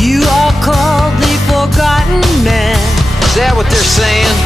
You are called the Forgotten Man. Is that what they're saying?